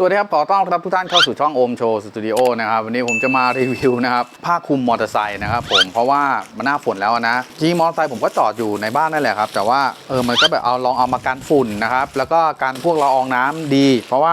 สวัสดีครับ ขอต้อนรับทุกท่านเข้าสู่ช่องโอมโชว์สตูดิโอนะครับ วันนี้ผมจะมารีวิวนะครับ ผ้าคลุมมอเตอร์ไซค์นะครับผมเพราะว่ามันหน้าฝนแล้วนะจริงมอเตอร์ไซค์ผมก็จอดอยู่ในบ้านนั่นแหละครับ แต่ว่าเออมันก็แบบเอาลองเอามากันฝุ่นนะครับ แล้วก็การพวกละอองน้ำดี เพราะว่า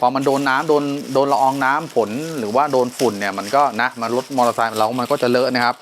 พอมันโดนน้ำโดนโดนละอองน้ำฝนหรือว่าโดนฝุ่นเนี่ยมันก็นะมันรถมอเตอร์ไซค์เรามันก็จะเลอะนะครับ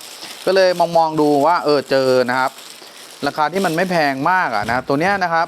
ก็เลยมองมองดูว่าเออเจอนะครับ ราคาที่มันไม่แพงมากอะนะตัวเนี้ยนะครับ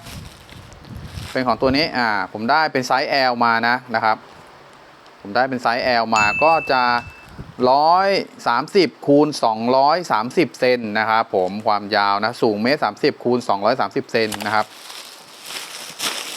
เป็นของตัวนี้อ่าผมได้เป็นไซส์ L มานะนะครับ ผมได้เป็นไซส์ L มาก็จะ130คูณ230 เซนนะครับผมความยาวนะสูงเมตร30คูณ230 เซนนะครับ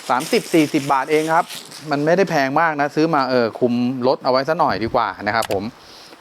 30 40 บาทเองครับ มันไม่ได้แพงมากนะ ซื้อมาเออคุมรถเอาไว้ซะหน่อยดีกว่านะครับผม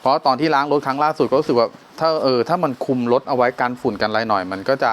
เพราะตอนที่ล้างรถครั้งล่าสุดก็รู้สึกว่าถ้าเออถ้ามันคุมรถเอาไว้กันฝุ่นกันอะไรหน่อย มันก็จะ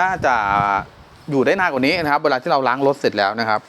น่าจะ อยู่ได้นานกว่านี้นะครับ เวลาที่เราล้างรถเสร็จแล้วนะครับ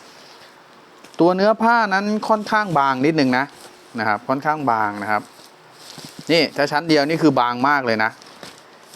ตัวเนื้อผ้านั้นค่อนข้างบางนิดนึงนะนะครับ ค่อนข้างบางนะครับ นี่ถ้าชั้นเดียวนี่คือบางมากเลยนะ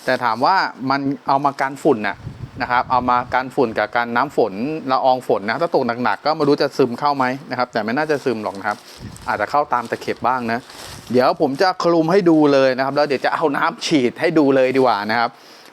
แต่ถามว่ามันเอามากันฝุ่นน่ะนะครับ เอามากันฝุ่นกับการน้ำฝนละอองฝนนะถ้าตกหนักๆก็ไม่รู้จะซึมเข้าไหมนะครับ แต่ไม่น่าจะซึมหรอกนะครับ อาจจะเข้าตามตะเข็บบ้างนะเดี๋ยวผมจะคลุมให้ดูเลยนะครับ แล้วเดี๋ยวจะเอาน้ำฉีดให้ดูเลยดีกว่านะครับ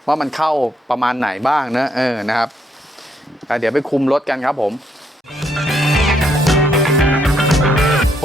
ว่ามันเข้าประมาณไหนบ้างนะเออนะครับ เดี๋ยวไปคุมรถกันครับผม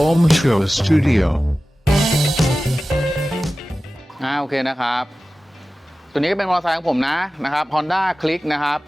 Om Show Studio. อ่าโอเคนะครับ ตัวนี้ก็เป็นมอเตอร์ไซค์ของผมนะนะครับ Honda Click นะครับ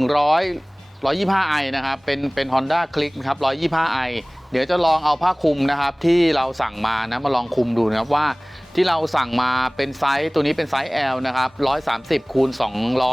100 125i นะครับ เป็น เป็น Honda Click นะครับ 125i เดี๋ยวจะลองเอาผ้าคลุมนะครับที่เราสั่งมานะ มาลองคลุมดูนะครับว่าที่เราสั่งมาเป็นไซส์ตัวนี้เป็นไซส์ L นะครับ 130คูณ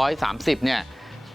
230 เนี่ย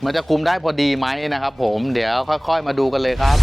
มันจะคุมได้พอดีไหมนะครับ ผมเดี๋ยวค่อย ๆ มาดูกันเลยครับ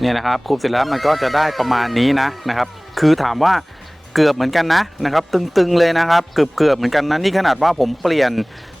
เนี่ยนะครับคุมเสร็จแล้วมันก็จะได้ประมาณนี้นะนะครับ คือถามว่าเกือบเหมือนกันนะนะครับ ตึงๆเลยนะครับ เกือบเกือบเหมือนกันนะนี่ขนาดว่าผมเปลี่ยน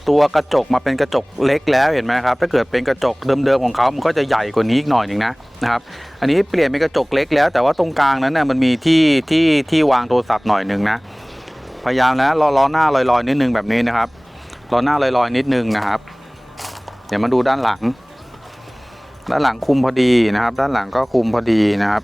ตัวกระจกมาเป็นกระจกเล็กแล้วเห็นไหมครับถ้าเกิดเป็นกระจกเดิมๆของเขามันก็จะใหญ่กว่านี้อีกหน่อยหนึ่งนะนะครับอันนี้เปลี่ยนเป็นกระจกเล็กแล้วแต่ว่าตรงกลางนั้นน่ะมันมีที่ที่ที่วางโทรศัพท์หน่อยหนึ่งนะพยายามแล้วล้อล้อหน้าลอยๆ นิดนึงแบบนี้นะครับล้อหน้าลอยๆนิดนึงนะครับ เดี๋ยวมาดูด้านหลัง ด้านหลังคุมพอดีนะครับ ด้านหลังก็คุมพอดีนะครับ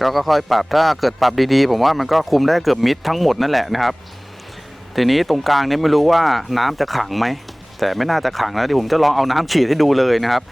ก็ค่อยๆปรับถ้าเกิดปรับดีๆ ผมว่ามันก็คุมได้เกือบมิดทั้งหมดนั่นแหละนะครับ ทีนี้ตรงกลางนี่ยไม่รู้ว่าน้ำจะขังไหม แต่ไม่น่าจะขังแล้วเดี๋ยวผมจะลองเอาน้ำฉีดให้ดูเลยนะครับ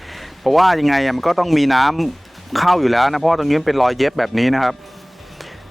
เพราะว่ายังไงมันก็ต้องมีน้ำเข้าอยู่แล้วนะเพราะตรงนี้เป็นรอยเย็บแบบนี้นะครับ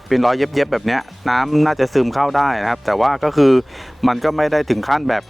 เป็นรอยเย็บๆแบบนี้น้ำน่าจะซึมเข้าได้นะครับ แต่ว่าก็คือมันก็ไม่ได้ถึงขั้นแบบ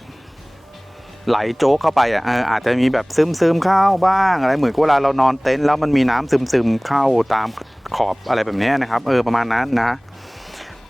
ไหลโจ๊กเข้าไปอะอาจจะมีแบบซึมซึมๆเข้าบ้างอะไรเหมือนเวลาเรานอนเต็นท์แล้วมันมีน้ำซึมซึมๆเข้าตามขอบอะไรแบบนี้นะครับ เออประมาณนั้นนะ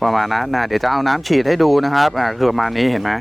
ประมาณนั้นนะเดี๋ยวจะเอาน้ำฉีดให้ดูนะครับอ่าคือประมาณนี้เห็นไหม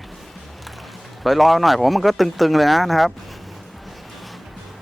ลอยๆหน่อยผมมันก็ตึงๆเลยนะนะครับ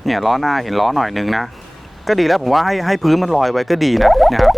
เนี่ยล้อหน้าเห็นล้อหน่อยหนึ่งนะก็ดีแล้วผมว่าให้ให้พื้นมันลอยไว้ก็ดีนะนะครับ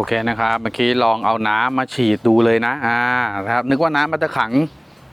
อเคนะครับเมื่อกี้ลองเอาน้ำมาฉีดดูเลยนะอ่านะครับนึกว่าน้ำมันจะขัง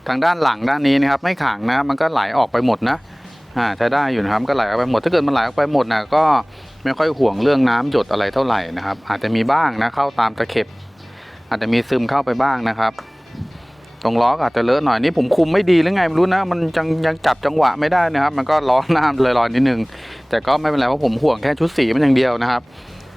ทางด้านหลังด้านนี้นะครับ ไม่ขังนะมันก็ไหลออกไปหมดนะอ่าใช้ได้อยู่นะครับก็ไหลออกไปหมดถ้าเกิดมันไหลออกไปหมดนะก็ไม่ค่อยห่วงเรื่องน้ำหยดอะไรเท่าไหร่นะครับ อาจจะมีบ้างนะเข้าตามตะเข็บ อาจจะมีซึมเข้าไปบ้างนะครับ ตรงล้ออาจจะเลอะหน่อยนี่ผมคุมไม่ดีหรือไงไม่รู้นะ มันยังยังจับจังหวะไม่ได้นะครับ มันก็ล้อหน้าลอยๆนิดนึงแต่ก็ไม่เป็นไรเพราะผมห่วงแค่ชุดสีมันอย่างเดียวนะครับ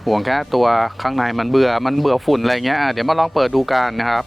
ห่วงแค่ตัวข้างในมันเบื่อมันเบื่อฝุ่นอะไรเงี้ยเดี๋ยวมาลองเปิดดูกันนะครับ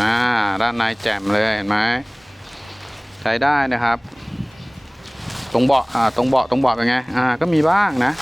อ่าด้านในแจ่มเลยเห็นไหมใช้ได้นะครับ ตรงเบาะอ่าตรงเบาะตรงเบาะเป็นไงอ่าก็มีบ้างนะ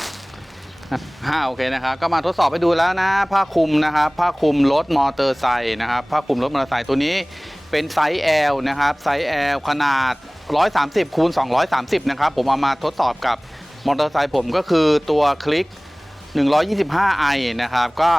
ฮ่าโอเคนะครับก็มาทดสอบให้ดูแล้วนะผ้าคลุมนะครับผ้าคลุมรถมอเตอร์ไซค์นะครับผ้าคลุมรถมอเตอร์ไซค์ตัวนี้เป็นไซส์ L นะครับไซส์ L ขนาด 130คูณ230 นะครับ ผมเอามาทดสอบกับ มอเตอร์ไซค์ผมก็คือตัวคลิก 125i นะครับ ก็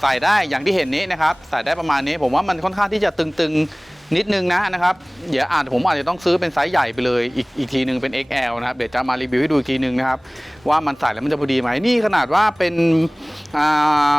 ใส่ได้อย่างที่เห็นนี้นะครับ ใส่ได้ประมาณนี้ ผมว่ามันค่อนข้างที่จะตึงๆนิดนึงนะนะครับ เดี๋ยวอาจผมอาจจะต้องซื้อเป็นไซส์ใหญ่ไปเลยอีกอีกทีหนึ่งเป็น XL นะครับ เดี๋ยวจะมารีวิวให้ดูอีกทีหนึ่งนะครับ ว่ามันใส่แล้วมันจะพอดีไหมนี่ขนาดว่าเป็นอ่า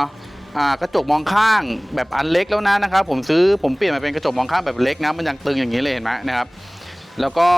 กระจกมองข้างแบบอันเล็กแล้วนะนะครับ ผมซื้อผมเปลี่ยนมาเป็นกระจกมองข้างแบบเล็กนะมันยังตึงอย่างนี้เลยเห็นไหมนะครับ แล้วก็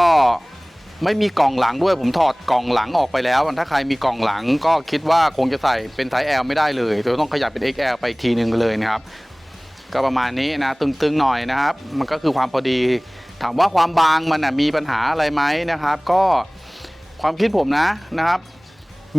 ไม่มีกล่องหลังด้วยผมถอดกล่องหลังออกไปแล้ว ถ้าใครมีกล่องหลังก็คิดว่าคงจะใส่เป็นไซส์ L ไม่ได้เลยจะต้องขยับเป็น XL ไปอีกทีหนึ่งเลยนะครับ ก็ประมาณนี้นะตึงๆหน่อยนะครับ มันก็คือความพอดี ถามว่าความบางมันนะมีปัญหาอะไรไหมนะครับ ก็ความคิดผมนะนะครับ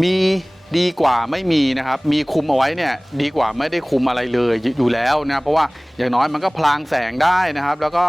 มีดีกว่าไม่มีนะครับ มีคุมเอาไว้เนี่ยดีกว่าไม่ได้คุมอะไรเลยอยู่แล้วนะเพราะว่าอย่างน้อยมันก็พลางแสงได้นะครับ แล้วก็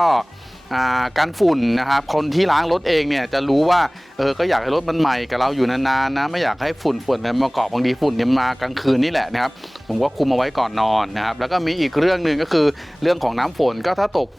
อ่ากันฝุ่นนะครับคนที่ล้างรถเองเนี่ยจะรู้ว่าเออก็อยากให้รถมันใหม่กับเราอยู่นานๆนะไม่อยากให้ฝุ่นฝุ่นเนี่ยมาเกาะบางทีฝุ่นเนี่ยมากลางคืนนี่แหละนะครับผมก็คุมเอาไว้ก่อนนอนนะครับแล้วก็มีอีกเรื่องหนึ่งก็คือเรื่องของน้ำฝนก็ถ้าตก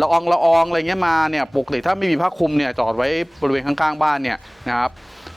ละอองละอองอะไรเงี้ยมาเนี่ยปกติถ้าไม่มีผ้าคลุมเนี่ยจอดไว้บริเวณข้างๆบ้านเนี่ยนะครับ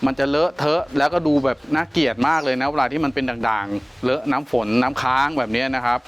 มันจะเลอะเทอะแล้วก็ดูแบบน่าเกลียดมากเลยนะเวลาที่มันเป็นด่างๆเลอะน้ำฝนน้ำค้างแบบนี้นะครับ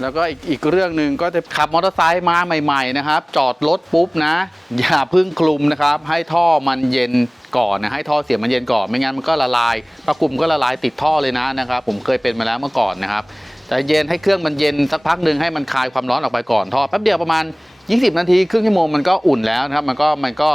แล้วก็อีกอีกเรื่องหนึ่งก็จะขับมอเตอร์ไซค์มาใหม่ๆนะครับ จอดรถปุ๊บนะ อย่าเพึ่งคลุมนะครับ ให้ท่อมันเย็นก่อนนะให้ท่อเสียมันเย็นก่อนไม่งั้นมันก็ละลายผ้าคลุมก็ละลายติดท่อเลยนะนะครับ ผมเคยเป็นมาแล้วเมื่อก่อนนะครับแต่เย็นให้เครื่องมันเย็นสักพักหนึ่งให้มันคลายความร้อนออกไปก่อนท่อแป๊บเดียวประมาณ 20 นาทีครึ่งชั่วโมงมันก็อุ่นแล้วนะครับมันก็มันก็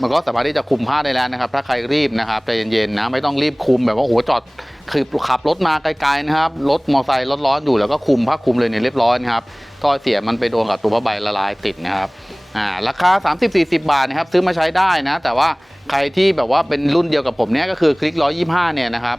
มันก็สามารถที่จะคุมผ้าได้แล้วนะครับ ถ้าใครรีบนะครับใจเย็นๆนะไม่ต้องรีบคุมแบบว่าโอ้โหจอดคือขับรถมาไกลๆนะครับรถมอเตอร์ไซค์ร้อนๆอยู่แล้วก็คุมผ้าคุมเลยเนี่ยเรียบร้อยนะครับท่อเสียมันไปโดนกับตัวผ้าใบละลายติดนะครับอ่าราคา 30-40 บาทนะครับซื้อมาใช้ได้นะ แต่ว่าใครที่แบบว่าเป็นรุ่นเดียวกับผมเนี่ยก็คือคลิก 125 เนี่ยนะครับ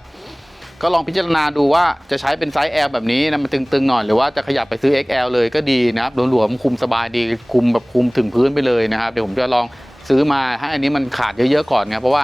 ก็ลองพิจารณาดูว่าจะใช้เป็นไซส์ L แบบนี้นะมันตึงๆหน่อยหรือว่าจะขยับไปซื้อ XL เลยก็ดีนะครับหลวมๆคุมสบายดีคุมแบบคุมถึงพื้นไปเลยนะครับเดี๋ยวผมจะลอง ซื้อมาให้อันนี้มันขาดเยอะๆก่อนครับเพราะว่า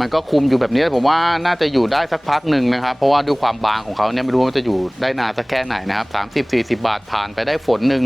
มันก็คุมอยู่แบบนี้ผมว่าน่าจะอยู่ได้สักพักหนึ่งนะครับ เพราะว่าด้วยความบางของเขาเนี่ยไม่รู้ว่าจะอยู่ได้นานสักแค่ไหนนะครับสามสิบสี่สิบบาทผ่านไปได้ฝนหนึ่ง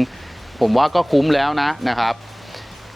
ผมว่าก็คุ้มแล้วนะนะครับ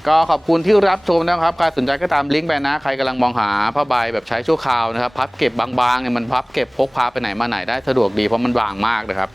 ก็ขอบคุณที่รับชมนะครับใครสนใจก็ตามลิงก์ไปนะ ใครกำลังมองหาผ้าใบแบบใช้ชั่วคราวนะครับพับเก็บบางๆเนี่ยมันพับเก็บพกพาไปไหนมาไหนได้สะดวกดีเพราะมันบางมากนะครับ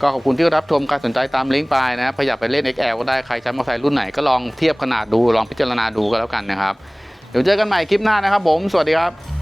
ก็ขอบคุณที่รับชมใครสนใจตามลิงก์ไปนะครับขยับไปเล่น XL ก็ได้ใครใช้มอเตอร์ไซค์รุ่นไหนก็ลองเทียบขนาดดูลองพิจารณาดูก็แล้วกันนะครับเดี๋ยวเจอกันใหม่คลิปหน้านะครับผมสวัสดีครับ